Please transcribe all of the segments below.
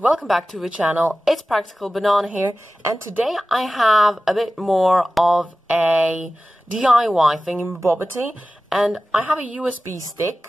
welcome back to the channel. It's Practical Banana here, and today I have a bit more of a DIY thing in thingamabobbity, and I have a USB stick,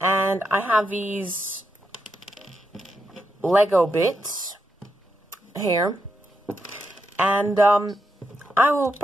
and I have these Lego bits here, and um, I will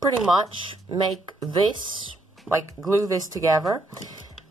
pretty much make this, like glue this together,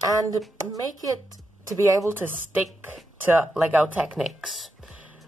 and make it to be able to stick to Lego Technics,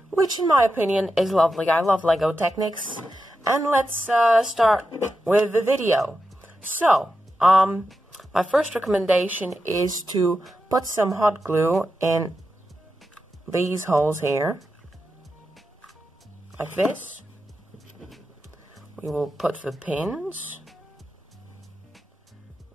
which in my opinion is lovely. I love Lego Technics. And let's uh, start with the video. So, um, my first recommendation is to put some hot glue in these holes here, like this. We will put the pins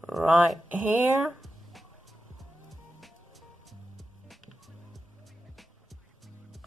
right here.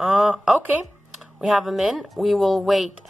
Uh, okay, we have them in. We will wait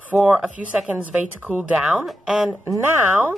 for a few seconds they to cool down. And now,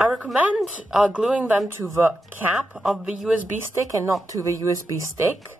I recommend uh, gluing them to the cap of the USB stick and not to the USB stick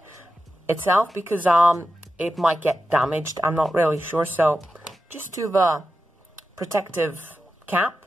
itself because um, it might get damaged. I'm not really sure. So just to the protective cap.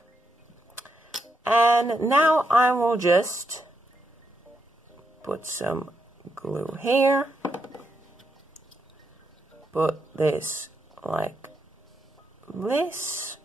And now I will just put some glue here. Put this like this.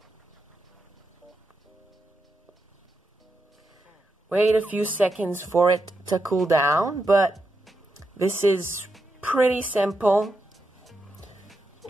Wait a few seconds for it to cool down, but this is pretty simple.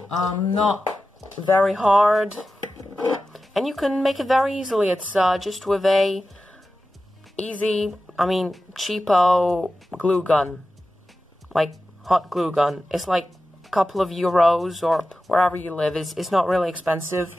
Um, not very hard. And you can make it very easily. It's uh, just with a easy, I mean, cheapo glue gun like hot glue gun. It's like a couple of euros or wherever you live. It's, it's not really expensive.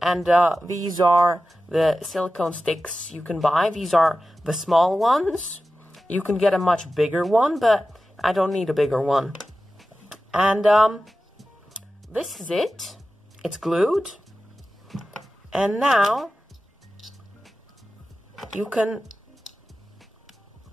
And uh, these are the silicone sticks you can buy. These are the small ones. You can get a much bigger one, but I don't need a bigger one. And um, this is it. It's glued. And now you can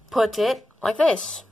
put it like this.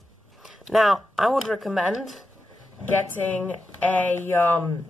Now, I would recommend getting a um,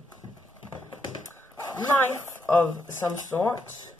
knife of some sort.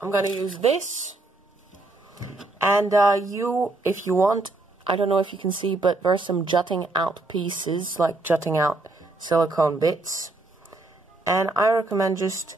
I'm going to use this. And uh, you, if you want, I don't know if you can see, but there are some jutting out pieces, like jutting out silicone bits. And I recommend just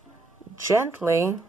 gently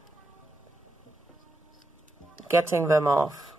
getting them off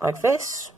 like this.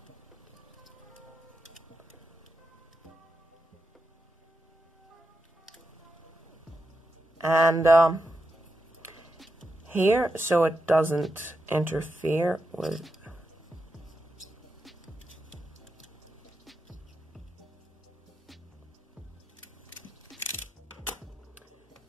And um, here, so it doesn't interfere with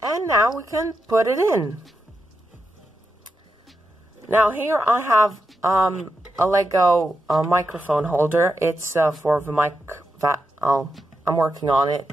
And now we can put it in. Now here I have um, a Lego uh, microphone holder. It's uh, for the mic that oh, I'm working on it.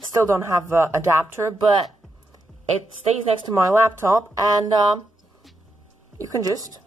Still don't have the adapter, but it stays next to my laptop and um, you can just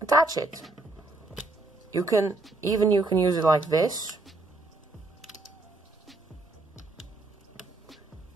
attach it. You can, even you can use it like this.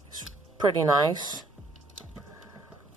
It's pretty nice.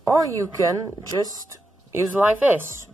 Or you can just use it like this.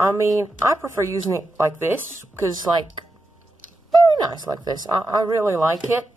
I mean, I prefer using it like this, because, like, very nice like this. I, I really like it.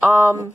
Um,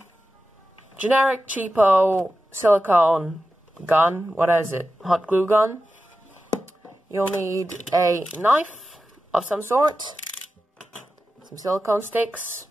generic, cheapo, silicone gun. What is it? Hot glue gun. You'll need a knife of some sort, some silicone sticks,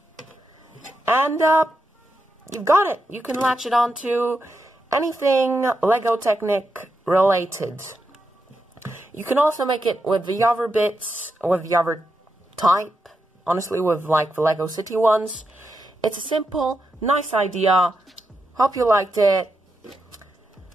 and uh, you've got it. You can latch it onto anything Lego Technic related. You can also make it with the other bits, with the other type, honestly, with like the Lego City ones. It's a simple, nice idea. Hope you liked it.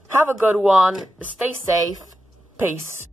Have a good one. Stay safe. Peace.